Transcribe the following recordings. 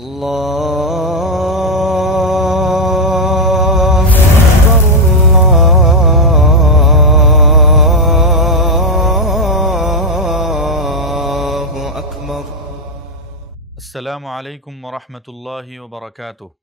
الله أكبر الله أكبر السلام عليكم ورحمة الله وبركاته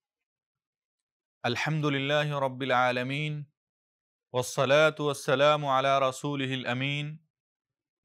الحمد لله رب العالمين والصلاة والسلام على رسوله الأمين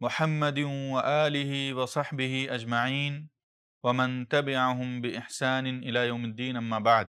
محمد وآله وصحبه أجمعين ومن تبعهم بإحسان إلى يوم الدين أما بعد۔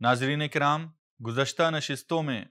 ناظرین کرام، گزشتہ نشستوں میں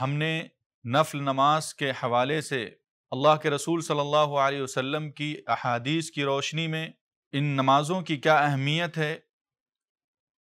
ہم نے نفل نماز کے حوالے سے اللہ کے رسول صلی اللہ علیہ وسلم کی احادیث کی روشنی میں ان نمازوں کی کیا اہمیت ہے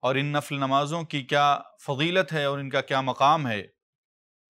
اور ان نفل نمازوں کی کیا فضیلت ہے اور ان کا کیا مقام ہے،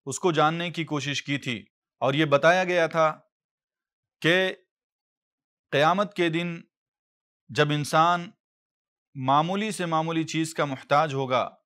اس کو جاننے کی کوشش کی تھی۔ اور یہ بتایا گیا تھا کہ قیامت کے دن جب انسان معمولی سے معمولی چیز کا محتاج ہوگا،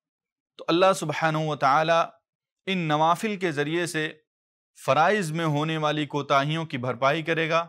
تو اللہ سبحانہ و تعالی ان نوافل کے ذریعے سے فرائض میں ہونے والی کوتاہیوں کی بھرپائی کرے گا،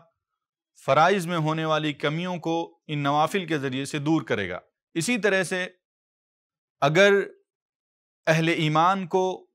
فرائض میں ہونے والی کمیوں کو ان نوافل کے ذریعے سے دور کرے گا۔ اسی طرح سے اگر اہل ایمان کو،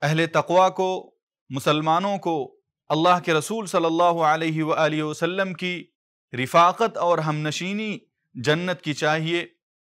اہل تقوا کو، مسلمانوں کو اللہ کے رسول صلی اللہ علیہ وآلہ وسلم کی رفاقت اور ہم نشینی جنت کی چاہیے۔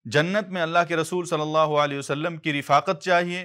جنت میں اللہ کے رسول صلی اللہ علیہ وسلم کی رفاقت چاہیے۔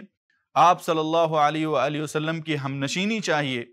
آپ صلی اللہ علیہ وآلہ وسلم کی ہم نشینی چاہیے۔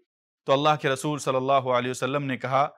تو اللہ کے رسول صلی اللہ علیہ وسلم نے کہا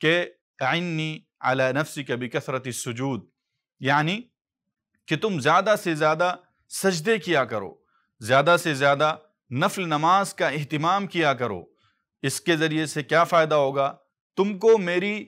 کہ عینی علی نفسک بکثرت السجود یعنی کہ تم زیادہ سے زیادہ سجدے کیا کرو، زیادہ سے زیادہ نفل نماز کا اہتمام کیا کرو۔ اس کے ذریعے سے کیا فائدہ ہوگا؟ تم کو میری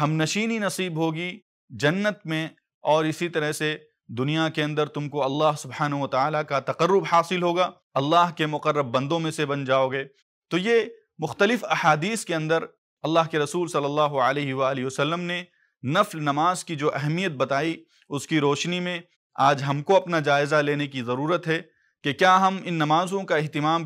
ہم نشینی نصیب ہوگی جنت میں اور اسی طرح سے دنیا کے اندر تم کو اللہ سبحانہ و تعالیٰ کا تقرب حاصل ہوگا۔ اللہ کے مقرب بندوں میں سے بن جاؤ گے۔ تو یہ مختلف احادیث کے اندر اللہ کے رسول صلی اللہ علیہ وآلہ وسلم نے نفل نماز کی جو اہمیت بتائی، اس کی روشنی میں آج ہم کو اپنا جائزہ لینے کی ضرورت ہے کہ کیا ہم ان نمازوں کا اہتمام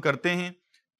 کرتے ہیں؟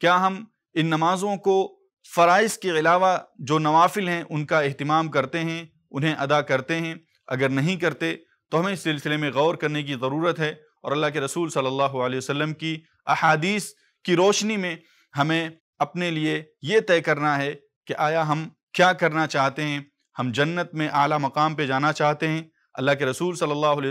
کیا ہم ان نمازوں کو فرائض کے علاوہ جو نوافل ہیں، ان کا اہتمام کرتے ہیں، انہیں ادا کرتے ہیں۔ اگر نہیں کرتے، تو ہمیں اس سلسلے میں غور کرنے کی ضرورت ہے۔ اور اللہ کے رسول صلی اللہ علیہ وسلم کی احادیث کی روشنی میں ہمیں اپنے لیے یہ طے کرنا ہے کہ آیا ہم کیا کرنا چاہتے ہیں۔ ہم جنت میں اعلیٰ مقام پہ جانا چاہتے ہیں۔ اللہ کے رسول صلی اللہ علیہ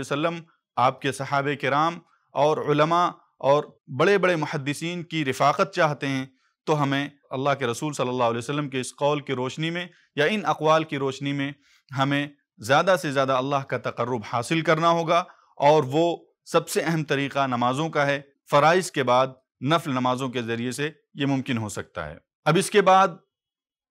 وسلم، آپ کے صحابہ کرام اور علماء اور بڑے بڑے محدثین کی رفاقت چاہتے ہیں۔ تو ہمیں اللہ کے رسول صلی اللہ علیہ وسلم کے اس قول کی روشنی میں یا ان اقوال کی روشنی میں ہمیں زیادہ سے زیادہ اللہ کا تقرب حاصل کرنا ہوگا اور وہ سب سے اہم طریقہ نمازوں کا ہے۔ فرائض کے بعد نفل نمازوں کے ذریعے سے یہ ممکن ہو سکتا ہے۔ اب اس کے بعد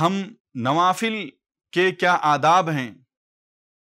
ہم نوافل کے کیا آداب ہیں؟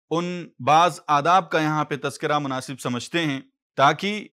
ان بعض آداب کا یہاں پہ تذکرہ مناسب سمجھتے ہیں تاکہ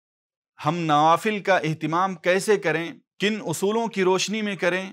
ہم نوافل کا اہتمام کیسے کریں کن اصولوں کی روشنی میں کریں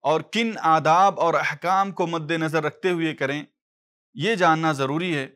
اور کن آداب اور احکام کو مد نظر رکھتے ہوئے کریں، یہ جاننا ضروری ہے۔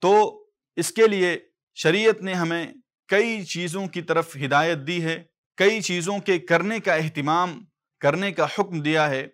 تو اس کے لیے شریعت نے ہمیں کئی چیزوں کی طرف ہدایت دی ہے، کئی چیزوں کے کرنے کا اہتمام، کرنے کا حکم دیا ہے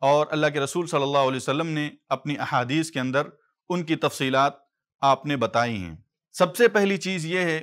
اور اللہ کے رسول صلی اللہ علیہ وسلم نے اپنی احادیث کے اندر ان کی تفصیلات آپ نے بتائی ہیں۔ سب سے پہلی چیز یہ ہے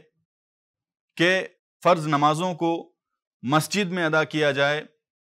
کہ فرض نمازوں کو مسجد میں ادا کیا جائے،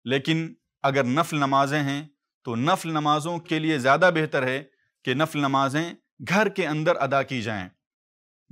لیکن اگر نفل نمازیں ہیں تو نفل نمازوں کے لیے زیادہ بہتر ہے کہ نفل نمازیں گھر کے اندر ادا کی جائیں۔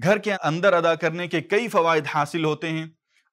گھر کے اندر ادا کرنے کے کئی فوائد حاصل ہوتے ہیں۔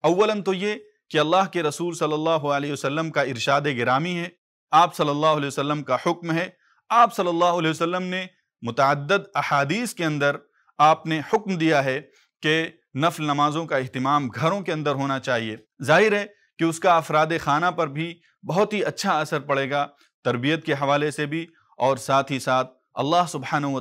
اولاً تو یہ کہ اللہ کے رسول صلی اللہ علیہ وسلم کا ارشاد گرامی ہے، آپ صلی اللہ علیہ وسلم کا حکم ہے۔ آپ صلی اللہ علیہ وسلم نے متعدد احادیث کے اندر آپ نے حکم دیا ہے کہ نفل نمازوں کا اہتمام گھروں کے اندر ہونا چاہیے۔ ظاہر ہے کہ اس کا افراد خانہ پر بھی بہت ہی اچھا اثر پڑے گا تربیت کے حوالے سے بھی اور ساتھ ہی ساتھ اللہ سبحانہ و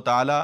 تعالی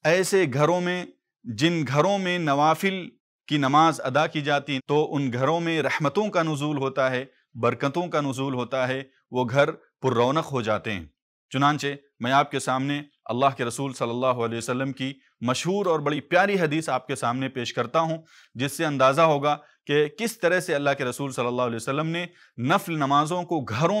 ایسے گھروں میں، جن گھروں میں نوافل کی نماز ادا کی جاتی تو ان گھروں میں رحمتوں کا نزول ہوتا ہے، برکتوں کا نزول ہوتا ہے، وہ گھر پر رونق ہو جاتے ہیں۔ چنانچہ میں آپ کے سامنے اللہ کے رسول صلی اللہ علیہ وسلم کی مشہور اور بڑی پیاری حدیث آپ کے سامنے پیش کرتا ہوں، جس سے اندازہ ہوگا کہ کس طرح سے اللہ کے رسول صلی اللہ علیہ وسلم نے نفل نمازوں کو گھروں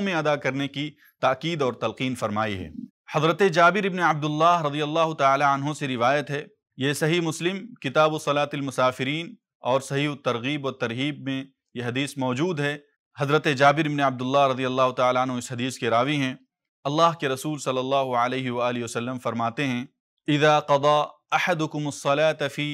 میں ادا کرنے کی تاکید اور تلقین فرمائی ہے۔ حضرت جابر ابن عبداللہ رضی اللہ تعالی عنہ سے روایت ہے، یہ صحیح مسلم کتاب و صلاۃ المسافرین اور صحیح الترغیب و ترہیب میں یہ حدیث موجود ہے۔ حضرت جابر ابن عبداللہ رضی اللہ تعالیٰ عنہ اس حدیث کے راوی ہیں۔ اللہ کے رسول صلی اللہ علیہ وآلہ وسلم فرماتے ہیں، اذا قضا احدکم الصلاة فی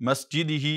مسجدہ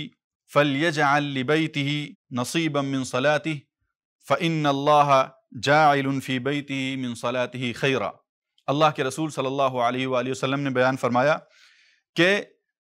فلیجعل لبیتہ نصیبا من صلاته، فإن اللہ جاعل فی بیتہ من صلاته خیرا. اللہ کے رسول صلی اللہ علیہ وآلہ وسلم نے بیان فرمایا کہ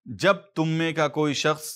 جب تم میں کا کوئی شخص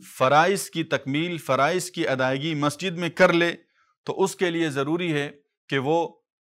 فرائض کی تکمیل، فرائض کی ادائیگی مسجد میں کر لے، تو اس کے لیے ضروری ہے کہ وہ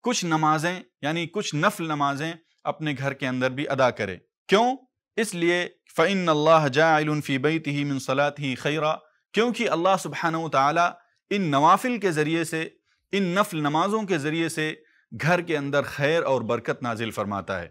کچھ نمازیں یعنی کچھ نفل نمازیں اپنے گھر کے اندر بھی ادا کرے۔ کیوں؟ اس لیے فعن اللہ جاعل فی بیتہ من صلاته خیرا کیونکہ اللہ سبحانہ و تعالیٰ ان نوافل کے ذریعے سے، ان نفل نمازوں کے ذریعے سے گھر کے اندر خیر اور برکت نازل فرماتا ہے۔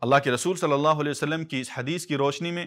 اللہ کے رسول صلی اللہ علیہ وسلم کی اس حدیث کی روشنی میں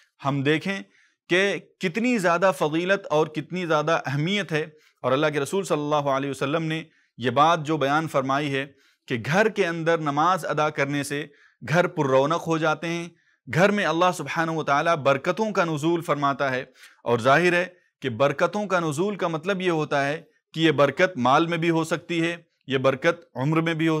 ہم دیکھیں کہ کتنی زیادہ فضیلت اور کتنی زیادہ اہمیت ہے۔ اور اللہ کے رسول صلی اللہ علیہ وسلم نے یہ بات جو بیان فرمائی ہے کہ گھر کے اندر نماز ادا کرنے سے گھر پر رونق ہو جاتے ہیں، گھر میں اللہ سبحانہ و تعالیٰ برکتوں کا نزول فرماتا ہے اور ظاہر ہے کہ برکتوں کا نزول کا مطلب یہ ہوتا ہے کہ یہ برکت مال میں بھی ہو سکتی ہے، یہ برکت عمر میں بھی ہو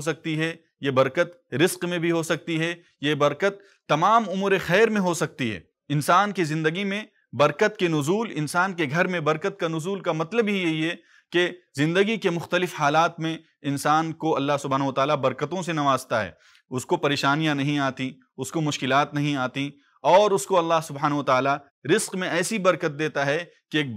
سکتی ہے، یہ برکت رزق میں بھی ہو سکتی ہے، یہ برکت تمام عمر خیر میں ہو سکتی ہے۔ انسان کی زندگی میں برکت کے نزول، انسان کے گھر میں برکت کا نزول کا مطلب ہی یہی ہے کہ زندگی کے مختلف حالات میں انسان کو اللہ سبحانہ و تعالیٰ برکتوں سے نوازتا ہے۔ اس کو پریشانیاں نہیں آتی اس کو مشکلات نہیں آتی اور اس کو اللہ سبحانہ و تعالیٰ رزق میں ایسی برکت دیتا ہے کہ ایک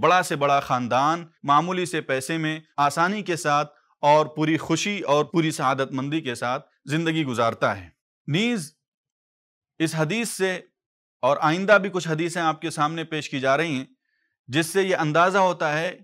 بڑا سے بڑا خاندان معمولی سے پیسے میں آسانی کے ساتھ اور پوری خوشی اور پوری سعادت مندی کے ساتھ زندگی گزارتا ہے۔ نیز، اس حدیث سے اور آئندہ بھی کچھ حدیثیں آپ کے سامنے پیش کی جا رہی ہیں، جس سے یہ اندازہ ہوتا ہے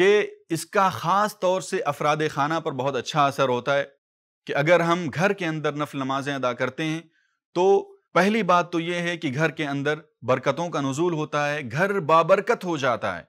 کہ اس کا خاص طور سے افراد خانہ پر بہت اچھا اثر ہوتا ہے کہ اگر ہم گھر کے اندر نفل نمازیں ادا کرتے ہیں تو پہلی بات تو یہ ہے کہ گھر کے اندر برکتوں کا نزول ہوتا ہے، گھر بابرکت ہو جاتا ہے۔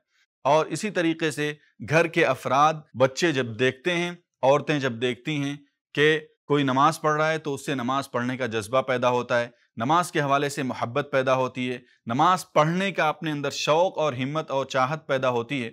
اور اسی طریقے سے گھر کے افراد، بچے جب دیکھتے ہیں، عورتیں جب دیکھتی ہیں کہ کوئی نماز پڑھ رہا ہے تو اس سے نماز پڑھنے کا جذبہ پیدا ہوتا ہے، نماز کے حوالے سے محبت پیدا ہوتی ہے، نماز پڑھنے کا اپنے اندر شوق اور ہمت اور چاہت پیدا ہوتی ہے۔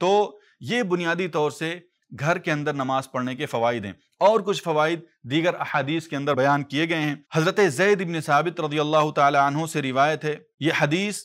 تو یہ بنیادی طور سے گھر کے اندر نماز پڑھنے کے فوائد ہیں۔ اور کچھ فوائد دیگر احادیث کے اندر بیان کیے گئے ہیں۔ حضرت زید ابن ثابت رضی اللہ تعالی عنہ سے روایت ہے، یہ حدیث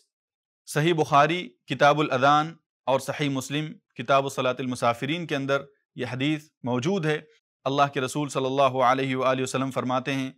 صحیح بخاری، کتاب الاذان اور صحیح مسلم، کتاب صلاۃ المسافرین کے اندر یہ حدیث موجود ہے۔ اللہ کے رسول صلی اللہ علیہ وآلہ وسلم فرماتے ہیں،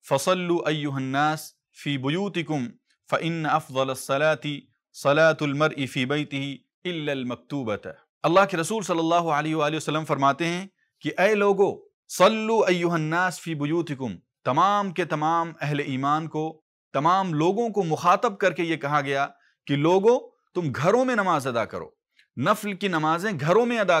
فصلوا ایہا الناس فی بیوتکم فإن افضل الصلاة صلاة المرء فی بیتہ الا المکتوبت اللہ کے رسول صلی اللہ علیہ وآلہ وسلم فرماتے ہیں کہ اے لوگو صلو ایہا الناس فی بیوتکم، تمام کے تمام اہل ایمان کو، تمام لوگوں کو مخاطب کر کے یہ کہا گیا کہ لوگو، تم گھروں میں نماز ادا کرو، نفل کی نمازیں گھروں میں ادا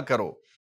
کرو۔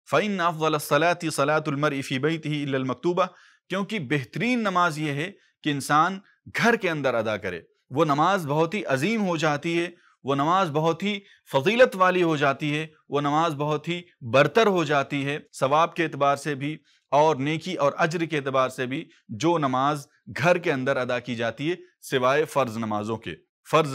فعین افضل الصلاۃ صلاۃ المر فی بیتہ الا المکتوبہ کیونکہ بہترین نماز یہ ہے کہ انسان گھر کے اندر ادا کرے۔ وہ نماز بہت ہی عظیم ہو جاتی ہے وہ نماز بہت ہی فضیلت والی ہو جاتی ہے، وہ نماز بہت ہی برتر ہو جاتی ہے۔ ثواب کے اعتبار سے بھی اور نیکی اور اجر کے اعتبار سے بھی جو نماز گھر کے اندر ادا کی جاتی ہے، سوائے فرض نمازوں کے۔ فرض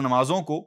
نمازوں کو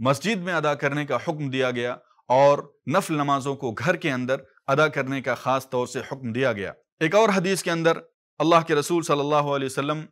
مسجد میں ادا کرنے کا حکم دیا گیا اور نفل نمازوں کو گھر کے اندر ادا کرنے کا خاص طور سے حکم دیا گیا۔ ایک اور حدیث کے اندر اللہ کے رسول صلی اللہ علیہ وسلم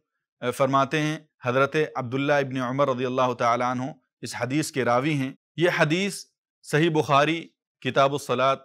فرماتے ہیں، حضرت عبداللہ ابن عمر رضی اللہ تعالیٰ عنہ اس حدیث کے راوی ہیں۔ یہ حدیث صحیح بخاری کتاب الصلاۃ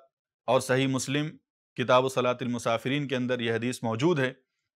اور صحیح مسلم کتاب الصلاۃ المسافرین کے اندر یہ حدیث موجود ہے۔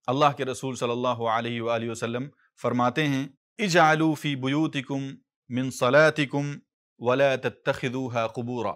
اللہ کے رسول صلی اللہ علیہ وآلہ وسلم فرماتے ہیں، اجعلوا فی بیوتکم من صلاتکم ولا تتخذوها قبورا.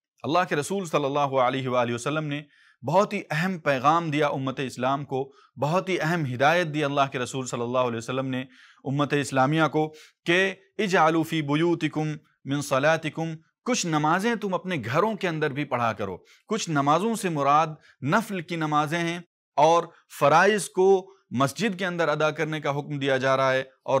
اللہ کے رسول صلی اللہ علیہ وآلہ وسلم نے بہت ہی اہم پیغام دیا امت اسلام کو، بہت ہی اہم ہدایت دی اللہ کے رسول صلی اللہ علیہ وسلم نے امت اسلامیہ کو کہ اجعلوا فی بیوتکم من صلاتکم، کچھ نمازیں تم اپنے گھروں کے اندر بھی پڑھا کرو۔ کچھ نمازوں سے مراد نفل کی نمازیں ہیں اور فرائض کو مسجد کے اندر ادا کرنے کا حکم دیا جا رہا ہے اور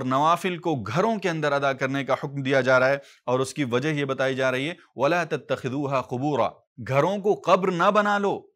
نوافل کو گھروں کے اندر ادا کرنے کا حکم دیا جا رہا ہے اور اس کی وجہ یہ بتائی جا رہی ہے، وَلَا تَتَّخِذُوهَا قُبُورًا۔ گھروں کو قبر نہ بنا لو۔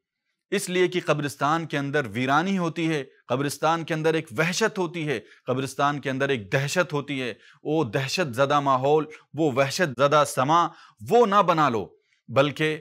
اس لیے کہ قبرستان کے اندر ویرانی ہوتی ہے، قبرستان کے اندر ایک وحشت ہوتی ہے، قبرستان کے اندر ایک دہشت ہوتی ہے۔ وہ دہشت زدہ ماحول، وہ وحشت زدہ سما، وہ نہ بنا لو، بلکہ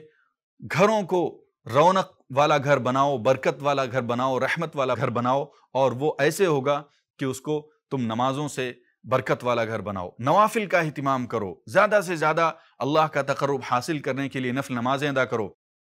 گھروں کو رونق والا گھر بناؤ، برکت والا گھر بناؤ، رحمت والا گھر بناؤ، اور وہ ایسے ہوگا کہ اس کو تم نمازوں سے برکت والا گھر بناؤ۔ نوافل کا اہتمام کرو، زیادہ سے زیادہ اللہ کا تقرب حاصل کرنے کے لیے نفل نمازیں ادا کرو۔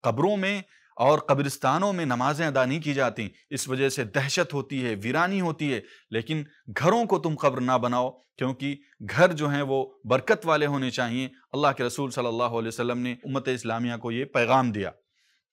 قبروں میں اور قبرستانوں میں نمازیں ادا نہیں کی جاتی، اس وجہ سے دہشت ہوتی ہے، ویرانی ہوتی ہے۔ لیکن گھروں کو تم قبر نہ بناؤ، کیونکہ گھر جو ہیں وہ برکت والے ہونے چاہیے اللہ کے رسول صلی اللہ علیہ وسلم نے امت اسلامیہ کو یہ پیغام دیا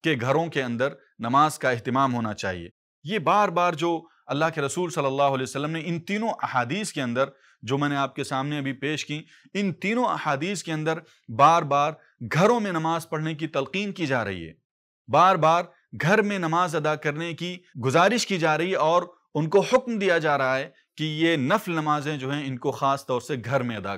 کہ گھروں کے اندر نماز کا اہتمام ہونا چاہیے۔ یہ بار بار جو اللہ کے رسول صلی اللہ علیہ وسلم نے ان تینوں احادیث کے اندر جو میں نے آپ کے سامنے ابھی پیش کی، ان تینوں احادیث کے اندر بار بار گھروں میں نماز پڑھنے کی تلقین کی جا رہی ہے۔ بار بار گھر میں نماز ادا کرنے کی گزارش کی جا رہی ہے اور ان کو حکم دیا جا رہا ہے کہ یہ نفل نمازیں جو ہیں ان کو خاص طور سے گھر میں ادا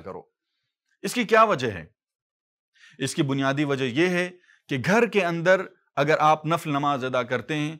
کرو۔ اس کی کیا وجہ ہے؟ اس کی بنیادی وجہ یہ ہے کہ گھر کے اندر اگر آپ نفل نماز ادا کرتے ہیں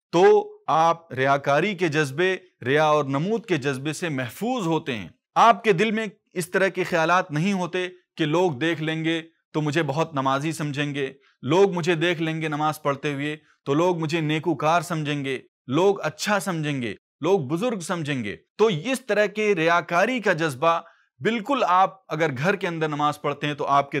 تو آپ ریاکاری کے جذبے، ریا اور نمود کے جذبے سے محفوظ ہوتے ہیں۔ آپ کے دل میں اس طرح کے خیالات نہیں ہوتے کہ لوگ دیکھ لیں گے تو مجھے بہت نمازی سمجھیں گے۔ لوگ مجھے دیکھ لیں گے نماز پڑھتے ہوئے۔ تو لوگ مجھے نیکوکار سمجھیں گے۔ لوگ اچھا سمجھیں گے۔ لوگ بزرگ سمجھیں گے۔ تو اس طرح کے ریاکاری کا جذبہ بالکل آپ اگر گھر کے اندر نماز پڑھتے ہیں تو آپ کے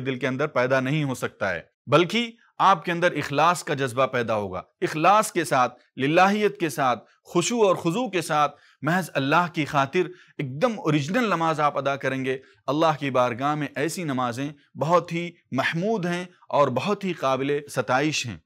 دل کے اندر پیدا نہیں ہو سکتا ہے۔ بلکہ آپ کے اندر اخلاص کا جذبہ پیدا ہوگا۔ اخلاص کے ساتھ، للہیت کے ساتھ خوشو اور خضو کے ساتھ محض اللہ کی خاطر ایک دم اوریجنل نماز آپ ادا کریں گے۔ اللہ کی بارگاہ میں ایسی نمازیں بہت ہی محمود ہیں اور بہت ہی قابل ستائش ہیں۔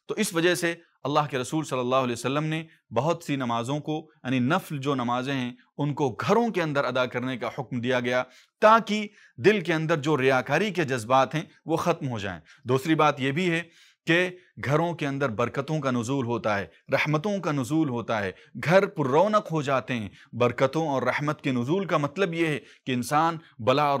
تو اس وجہ سے اللہ کے رسول صلی اللہ علیہ وسلم نے بہت سی نمازوں کو یعنی نفل جو نمازیں ہیں، ان کو گھروں کے اندر ادا کرنے کا حکم دیا گیا تاکہ دل کے اندر جو ریاکاری کے جذبات ہیں وہ ختم ہو جائیں۔ دوسری بات یہ بھی ہے کہ گھروں کے اندر برکتوں کا نزول ہوتا ہے، رحمتوں کا نزول ہوتا ہے۔ گھر پر رونق ہو جاتے ہیں۔ برکتوں اور رحمت کے نزول کا مطلب یہ ہے کہ انسان بلا اور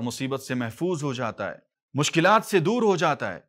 مصیبت سے محفوظ ہو جاتا ہے، مشکلات سے دور ہو جاتا ہے،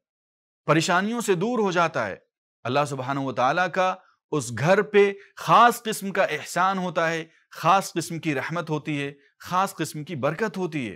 پریشانیوں سے دور ہو جاتا ہے۔ اللہ سبحانہ و تعالیٰ کا اس گھر پہ خاص قسم کا احسان ہوتا ہے، خاص قسم کی رحمت ہوتی ہے، خاص قسم کی برکت ہوتی ہے۔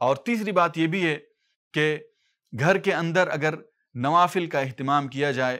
اور تیسری بات یہ بھی ہے کہ گھر کے اندر اگر نوافل کا اہتمام کیا جائے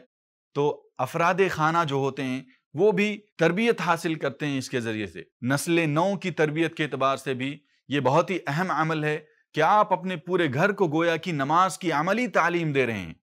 تو افراد خانہ جو ہوتے ہیں وہ بھی تربیت حاصل کرتے ہیں اس کے ذریعے سے۔ نسل نو کی تربیت کے اعتبار سے بھی یہ بہت ہی اہم عمل ہے کہ آپ اپنے پورے گھر کو گویا کی نماز کی عملی تعلیم دے رہے ہیں۔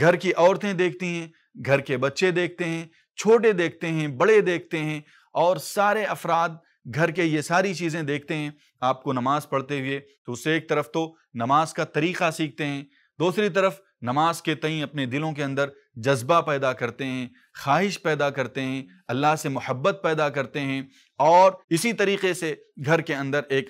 گھر کی عورتیں دیکھتی ہیں، گھر کے بچے دیکھتے ہیں، چھوٹے دیکھتے ہیں، بڑے دیکھتے ہیں اور سارے افراد گھر کے یہ ساری چیزیں دیکھتے ہیں۔ آپ کو نماز پڑھتے ہوئے تو اسے ایک طرف تو نماز کا طریقہ سیکھتے ہیں، دوسری طرف نماز کے تئیں اپنے دلوں کے اندر جذبہ پیدا کرتے ہیں خواہش پیدا کرتے ہیں، اللہ سے محبت پیدا کرتے ہیں اور اسی طریقے سے گھر کے اندر ایک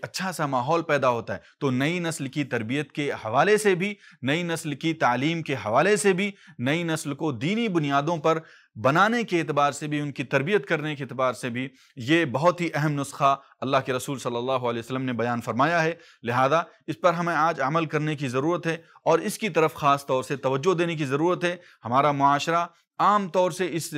اچھا سا ماحول پیدا ہوتا ہے۔ تو نئی نسل کی تربیت کے حوالے سے بھی، نئی نسل کی تعلیم کے حوالے سے بھی، نئی نسل کو دینی بنیادوں پر بنانے کے اعتبار سے بھی، ان کی تربیت کرنے کے اعتبار سے بھی یہ بہت ہی اہم نسخہ اللہ کے رسول صلی اللہ علیہ وسلم نے بیان فرمایا ہے۔ لہذا اس پر ہمیں آج عمل کرنے کی ضرورت ہے اور اس کی طرف خاص طور سے توجہ دینے کی ضرورت ہے۔ ہمارا معاشرہ عام طور سے اس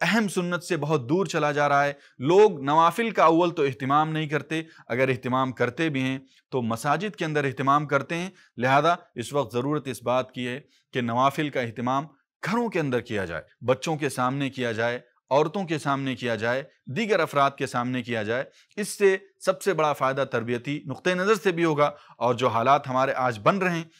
اہم سنت سے بہت دور چلا جا رہا ہے۔ لوگ نوافل کا اول تو اہتمام نہیں کرتے، اگر اہتمام کرتے بھی ہیں تو مساجد کے اندر اہتمام کرتے ہیں۔ لہذا اس وقت ضرورت اس بات کی ہے کہ نوافل کا اہتمام گھروں کے اندر کیا جائے، بچوں کے سامنے کیا جائے، عورتوں کے سامنے کیا جائے، دیگر افراد کے سامنے کیا جائے۔ اس سے سب سے بڑا فائدہ تربیتی نقطۂ نظر سے بھی ہوگا۔ اور جو حالات ہمارے آج بن رہے ہیں،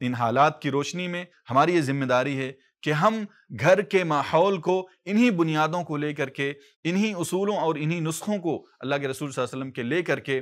ان حالات کی روشنی میں ہماری یہ ذمہ داری ہے کہ ہم گھر کے ماحول کو انہی بنیادوں کو لے کر کے، انہی اصولوں اور انہی نسخوں کو اللہ کے رسول صلی اللہ علیہ وسلم کے لے کر کے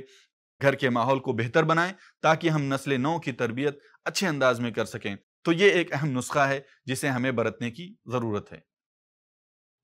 گھر کے ماحول کو بہتر بنائیں تاکہ ہم نسل نو کی تربیت اچھے انداز میں کر سکیں۔ تو یہ ایک اہم نسخہ ہے جسے ہمیں برتنے کی ضرورت ہے۔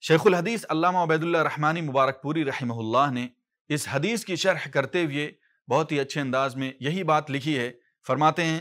شیخ الحدیث علامہ عبید اللہ رحمانی مبارک پوری رحمہ اللہ نے اس حدیث کی شرح کرتے ہوئے بہت ہی اچھے انداز میں یہی بات لکھی ہے۔ فرماتے ہیں،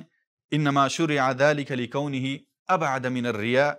انما شرع ذلك لكونه ابعد من الرياء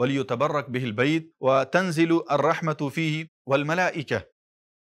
وليتبرك به البيت وتنزل الرحمة فيه والملائكة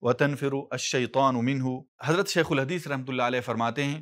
وتنفر الشيطان منه حضرت شیخ الحدیث رحمۃ اللہ علیہ فرماتے ہیں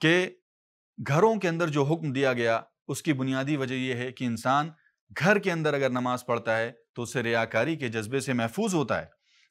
کہ گھروں کے اندر جو حکم دیا گیا، اس کی بنیادی وجہ یہ ہے کہ انسان گھر کے اندر اگر نماز پڑھتا ہے تو اسے ریاکاری کے جذبے سے محفوظ ہوتا ہے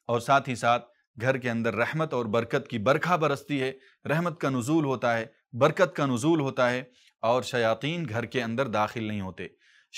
اور ساتھ ہی ساتھ گھر کے اندر رحمت اور برکت کی برکھا برستی ہے، رحمت کا نزول ہوتا ہے، برکت کا نزول ہوتا ہے اور شیاطین گھر کے اندر داخل نہیں ہوتے۔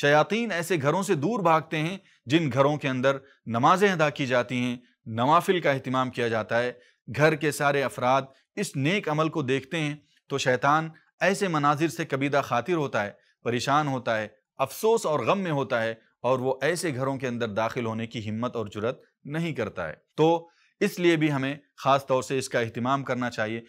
شیاطین ایسے گھروں سے دور بھاگتے ہیں جن گھروں کے اندر نمازیں ادا کی جاتی ہیں، نوافل کا اہتمام کیا جاتا ہے۔ گھر کے سارے افراد اس نیک عمل کو دیکھتے ہیں تو شیطان ایسے مناظر سے کبیدہ خاطر ہوتا ہے، پریشان ہوتا ہے، افسوس اور غم میں ہوتا ہے اور وہ ایسے گھروں کے اندر داخل ہونے کی ہمت اور جرت نہیں کرتا ہے۔ تو اس لیے بھی ہمیں خاص طور سے اس کا اہتمام کرنا چاہیے۔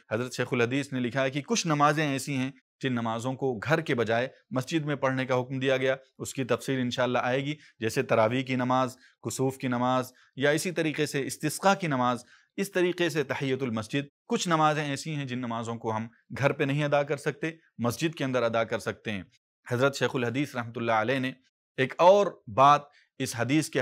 حضرت شیخ الحدیث نے لکھا ہے کہ کچھ نمازیں ایسی ہیں جن نمازوں کو گھر کے بجائے مسجد میں پڑھنے کا حکم دیا گیا، اس کی تفصیل انشاءاللہ آئے گی۔ جیسے تراویح کی نماز، کسوف کی نماز یا اسی طریقے سے استسقاء کی نماز، اس طریقے سے تحیت المسجد۔ کچھ نمازیں ایسی ہیں جن نمازوں کو ہم گھر پہ نہیں ادا کر سکتے، مسجد کے اندر ادا کر سکتے ہیں۔ حضرت شیخ الحدیث رحمۃ اللہ علیہ نے ایک اور بات اس حدیث کے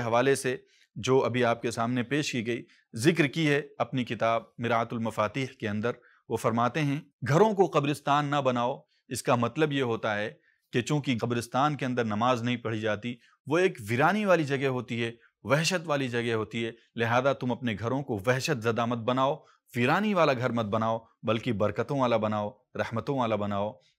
حوالے سے جو ابھی آپ کے سامنے پیش کی گئی، ذکر کی ہے اپنی کتاب مراعت المفاتیح کے اندر۔ وہ فرماتے ہیں، گھروں کو قبرستان نہ بناؤ اس کا مطلب یہ ہوتا ہے کہ چونکہ قبرستان کے اندر نماز نہیں پڑھی جاتی، وہ ایک ویرانی والی جگہ ہوتی ہے، وحشت والی جگہ ہوتی ہے، لہذا تم اپنے گھروں کو وحشت زدہ مت بناؤ، ویرانی والا گھر مت بناؤ، بلکہ برکتوں والا بناؤ، رحمتوں والا بناؤ،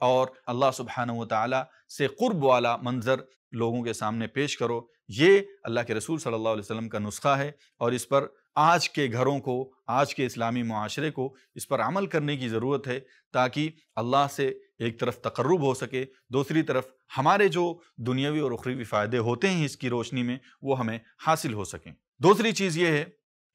اور اللہ سبحانہ و تعالیٰ سے قرب والا منظر لوگوں کے سامنے پیش کرو۔ یہ اللہ کے رسول صلی اللہ علیہ وسلم کا نسخہ ہے، اور اس پر آج کے گھروں کو، آج کے اسلامی معاشرے کو اس پر عمل کرنے کی ضرورت ہے، تاکہ اللہ سے ایک طرف تقرب ہو سکے، دوسری طرف ہمارے جو دنیاوی اور اخروی فائدے ہوتے ہیں اس کی روشنی میں وہ ہمیں حاصل ہو سکیں۔ دوسری چیز یہ ہے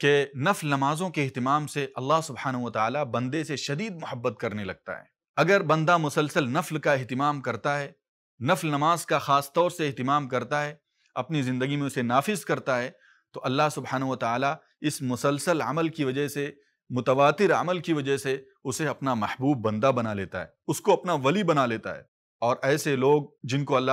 کہ نفل نمازوں کے اہتمام سے اللہ سبحانہ و تعالیٰ بندے سے شدید محبت کرنے لگتا ہے۔ اگر بندہ مسلسل نفل کا اہتمام کرتا ہے، نفل نماز کا خاص طور سے اہتمام کرتا ہے، اپنی زندگی میں اسے نافذ کرتا ہے، تو اللہ سبحانہ و تعالیٰ اس مسلسل عمل کی وجہ سے متواتر عمل کی وجہ سے اسے اپنا محبوب بندہ بنا لیتا ہے، اس کو اپنا ولی بنا لیتا ہے۔ اور ایسے لوگ جن کو اللہ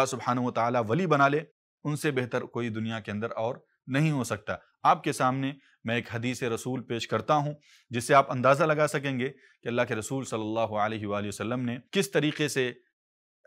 سبحانہ و تعالیٰ ولی بنا لے، ان سے بہتر کوئی دنیا کے اندر اور نہیں ہو سکتا۔ آپ کے سامنے میں ایک حدیث رسول پیش کرتا ہوں، جس سے آپ اندازہ لگا سکیں گے کہ اللہ کے رسول صلی اللہ علیہ وآلہ وسلم نے کس طریقے سے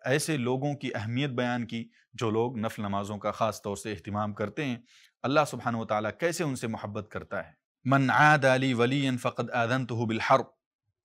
ایسے لوگوں کی اہمیت بیان کی جو لوگ نفل نمازوں کا خاص طور سے اہتمام کرتے ہیں۔ اللہ سبحانہ و تعالیٰ کیسے ان سے محبت کرتا ہے؟ من عادى لي وليا فقد آذنته بالحرب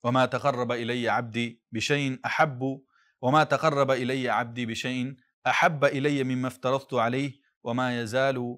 وما تقرب إلي عبدي بشيء أحب وما تقرب إلي عبدي بشيء أحب إلي مما افترضت عليه وما يزال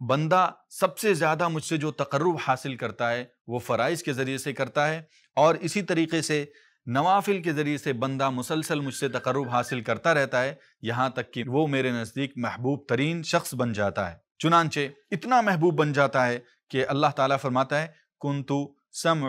بندہ سب سے زیادہ مجھ سے جو تقرب حاصل کرتا ہے، وہ فرائض کے ذریعے سے کرتا ہے اور اسی طریقے سے نوافل کے ذریعے سے بندہ مسلسل مجھ سے تقرب حاصل کرتا رہتا ہے، یہاں تک کہ وہ میرے نزدیک محبوب ترین شخص بن جاتا ہے۔ چنانچہ اتنا محبوب بن جاتا ہے کہ اللہ تعالیٰ فرماتا ہے کن تو سم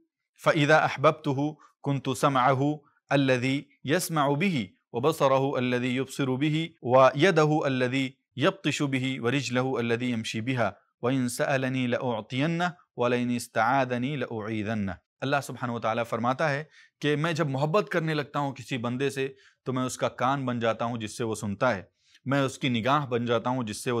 فعیدہ احبب تو کن تو سم اہو الدی یسم ابی و بصرہ الدی یبصر به ويده الذي يبطش به ورجله الذي يمشي بها، وإن سألني لأعطينه، ولئن استعاذني لأعيذنه. اللہ سبحانہ و تعالیٰ فرماتا ہے کہ میں جب محبت کرنے لگتا ہوں کسی بندے سے، تو میں اس کا کان بن جاتا ہوں جس سے وہ سنتا ہے۔ میں اس کی نگاہ بن جاتا ہوں جس سے وہ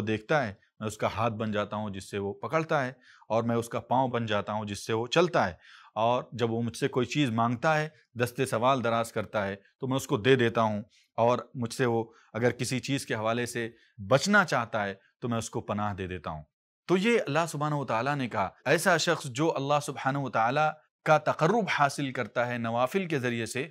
دیکھتا ہے۔ میں اس کا ہاتھ بن جاتا ہوں جس سے وہ پکڑتا ہے۔ اور میں اس کا پاؤں بن جاتا ہوں جس سے وہ چلتا ہے۔ اور جب وہ مجھ سے کوئی چیز مانگتا ہے، دستے سوال دراز کرتا ہے، تو میں اس کو دے دیتا ہوں۔ اور مجھ سے وہ اگر کسی چیز کے حوالے سے بچنا چاہتا ہے تو میں اس کو پناہ دے دیتا ہوں۔ تو یہ اللہ سبحانہ و تعالیٰ نے کہا، ایسا شخص جو اللہ سبحانہ و تعالیٰ کا تقرب حاصل کرتا ہے نوافل کے ذریعے سے،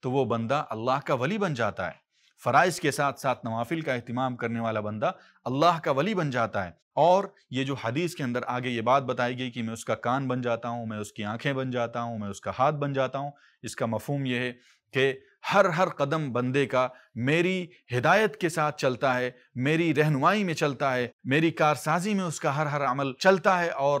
تو وہ بندہ اللہ کا ولی بن جاتا ہے۔ فرائض کے ساتھ ساتھ نوافل کا اہتمام کرنے والا بندہ اللہ کا ولی بن جاتا ہے۔ اور یہ جو حدیث کے اندر آگے یہ بات بتائی گئی کہ میں اس کا کان بن جاتا ہوں، میں اس کی آنکھیں بن جاتا ہوں، میں اس کا ہاتھ بن جاتا ہوں، اس کا مفہوم یہ ہے کہ ہر ہر قدم بندے کا میری ہدایت کے ساتھ چلتا ہے، میری رہنمائی میں چلتا ہے، میری کارسازی میں اس کا ہر ہر عمل چلتا ہے اور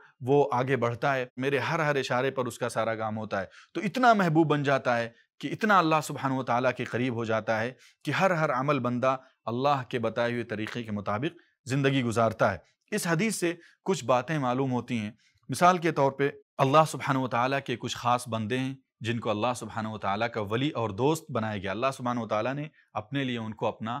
وہ آگے بڑھتا ہے، میرے ہر ہر اشارے پر اس کا سارا کام ہوتا ہے۔ تو اتنا محبوب بن جاتا ہے کہ اتنا اللہ سبحانہ و تعالیٰ کے قریب ہو جاتا ہے کہ ہر ہر عمل بندہ اللہ کے بتائے ہوئے طریقے کے مطابق زندگی گزارتا ہے۔ اس حدیث سے کچھ باتیں معلوم ہوتی ہیں۔ مثال کے طور پہ اللہ سبحانہ و تعالیٰ کے کچھ خاص بندے ہیں۔ جن کو اللہ سبحانہ و تعالیٰ کا ولی اور دوست بنایا گیا۔ اللہ سبحانہ و تعالیٰ نے اپنے لیے ان کو اپنا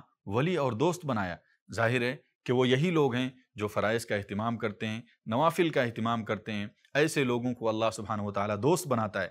ولی اور دوست بنایا۔ ظاہر ہے کہ وہ یہی لوگ ہیں جو فرائض کا اہتمام کرتے ہیں، نوافل کا اہتمام کرتے ہیں۔ ایسے لوگوں کو اللہ سبحانہ و تعالیٰ دوست بناتا ہے۔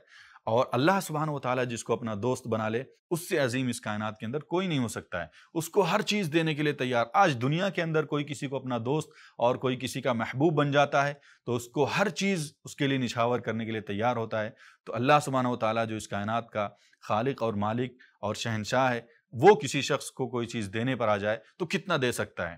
اور اللہ سبحانہ و تعالیٰ جس کو اپنا دوست بنا لے، اس سے عظیم اس کائنات کے اندر کوئی نہیں ہو سکتا ہے۔ اس کو ہر چیز دینے کے لیے تیار۔ آج دنیا کے اندر کوئی کسی کو اپنا دوست اور کوئی کسی کا محبوب بن جاتا ہے تو اس کو ہر چیز اس کے لیے نچھاور کرنے کے لیے تیار ہوتا ہے۔ تو اللہ سبحانہ و تعالیٰ جو اس کائنات کا خالق اور مالک اور شہنشاہ ہے، وہ کسی شخص کو کوئی چیز دینے پر آ جائے تو کتنا دے سکتا ہے۔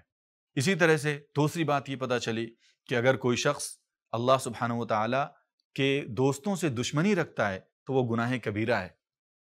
اسی طرح سے دوسری بات یہ پتہ چلی کہ اگر کوئی شخص اللہ سبحانہ و تعالیٰ کے دوستوں سے دشمنی رکھتا ہے تو وہ گناہ کبیرہ ہے۔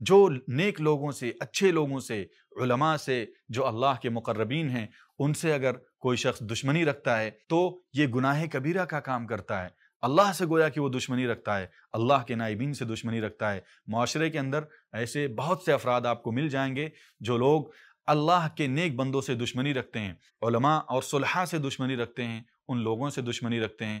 جو نیک لوگوں سے، اچھے لوگوں سے، علماء سے جو اللہ کے مقربین ہیں، ان سے اگر کوئی شخص دشمنی رکھتا ہے تو یہ گناہ کبیرہ کا کام کرتا ہے۔ اللہ سے گویا کہ وہ دشمنی رکھتا ہے، اللہ کے نائبین سے دشمنی رکھتا ہے۔ معاشرے کے اندر ایسے بہت سے افراد آپ کو مل جائیں گے جو لوگ اللہ کے نیک بندوں سے دشمنی رکھتے ہیں، علماء اور صلحہ سے دشمنی رکھتے ہیں، ان لوگوں سے دشمنی رکھتے ہیں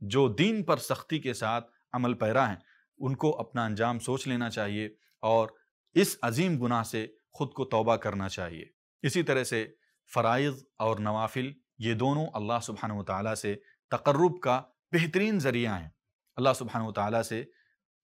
جو دین پر سختی کے ساتھ عمل پیرا ہیں۔ ان کو اپنا انجام سوچ لینا چاہیے اور اس عظیم گناہ سے خود کو توبہ کرنا چاہیے۔ اسی طرح سے فرائض اور نوافل، یہ دونوں اللہ سبحانہ و تعالیٰ سے تقرب کا بہترین ذریعہ ہیں۔ اللہ سبحانہ و تعالیٰ سے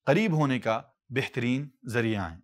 قریب ہونے کا بہترین ذریعہ ہیں۔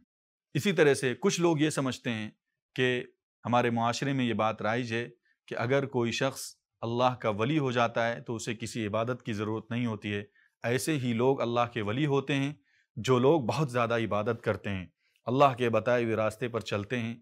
اسی طرح سے کچھ لوگ یہ سمجھتے ہیں کہ ہمارے معاشرے میں یہ بات رائج ہے کہ اگر کوئی شخص اللہ کا ولی ہو جاتا ہے تو اسے کسی عبادت کی ضرورت نہیں ہوتی ہے۔ ایسے ہی لوگ اللہ کے ولی ہوتے ہیں جو لوگ بہت زیادہ عبادت کرتے ہیں۔ اللہ کے بتائے ہوئے راستے پر چلتے ہیں،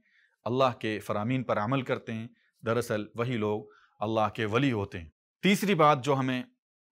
اللہ کے فرامین پر عمل کرتے ہیں۔ دراصل وہی لوگ اللہ کے ولی ہوتے ہیں۔ تیسری بات جو ہمیں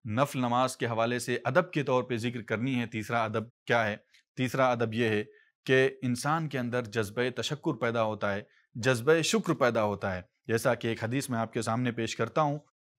نفل نماز کے حوالے سے ادب کے طور پہ ذکر کرنی ہے، تیسرا ادب کیا ہے؟ تیسرا ادب یہ ہے کہ انسان کے اندر جذبہ تشکر پیدا ہوتا ہے، جذبہ شکر پیدا ہوتا ہے۔ جیسا کہ ایک حدیث میں آپ کے سامنے پیش کرتا ہوں،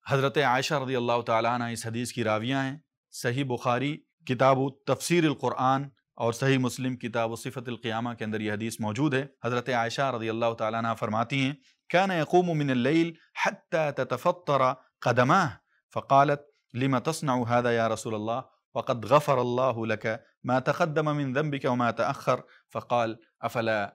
حضرت عائشہ رضی اللہ تعالیٰ عنہ اس حدیث کی راویاں ہیں۔ صحیح بخاری کتاب تفسیر القرآن اور صحیح مسلم کتاب صفت القیامہ کے اندر یہ حدیث موجود ہے۔ حضرت عائشہ رضی اللہ تعالیٰ عنہ فرماتی ہیں كان يقوم من الليل حتى تتفطر قدماه فقالت لما تصنع هذا يا رسول الله؟ وقد غفر الله لك ما تقدم من ذنبك وما تأخر فقال افلا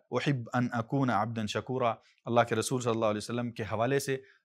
احب ان اكون عبدا شكورا الله کے صلى الله عليه وسلم کے حوالے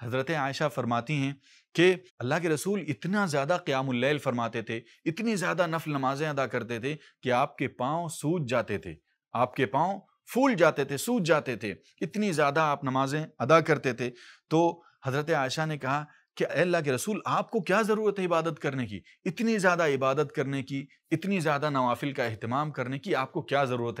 حضرت عائشہ فرماتی ہیں کہ اللہ کے رسول اتنا زیادہ قیام اللیل فرماتے تھے، اتنی زیادہ نفل نمازیں ادا کرتے تھے کہ آپ کے پاؤں سوج جاتے تھے۔ آپ کے پاؤں پھول جاتے تھے، سوج جاتے تھے۔ اتنی زیادہ آپ نمازیں ادا کرتے تھے۔ تو حضرت عائشہ نے کہا کہ اے اللہ کے رسول، آپ کو کیا ضرورت ہے عبادت کرنے کی؟ اتنی زیادہ عبادت کرنے کی، اتنی زیادہ نوافل کا اہتمام کرنے کی آپ کو کیا ضرورت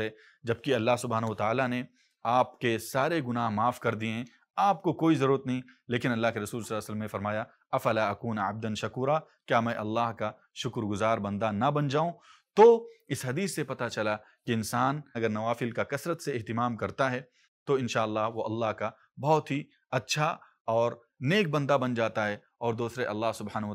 ہے؟ جبکہ اللہ سبحانہ و تعالیٰ نے آپ کے سارے گناہ معاف کر دیے ہیں۔ آپ کو کوئی ضرورت نہیں۔ لیکن اللہ کے رسول صلی اللہ علیہ وسلم نے فرمایا، افلا اکون عبدن شکورا؟ کیا میں اللہ کا شکر گزار بندہ نہ بن جاؤں؟ تو اس حدیث سے پتہ چلا کہ انسان اگر نوافل کا کثرت سے اہتمام کرتا ہے، تو انشاءاللہ وہ اللہ کا بہت ہی اچھا اور نیک بندہ بن جاتا ہے۔ اور دوسرے، اللہ سبحانہ و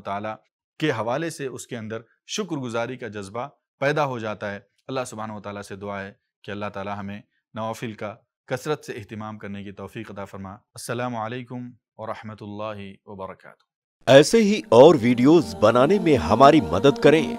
تعالیٰ کے حوالے سے اس کے اندر شکر گزاری کا جذبہ پیدا ہو جاتا ہے۔ اللہ سبحانہ و تعالیٰ سے دعا ہے کہ اللہ تعالیٰ ہمیں نوافل کا کثرت سے اہتمام کرنے کی توفیق عطا فرما۔ السلام علیکم ورحمۃ اللہ وبرکاتہ۔ ایسے ہی اور ویڈیوز بنانے میں ہماری مدد کریں۔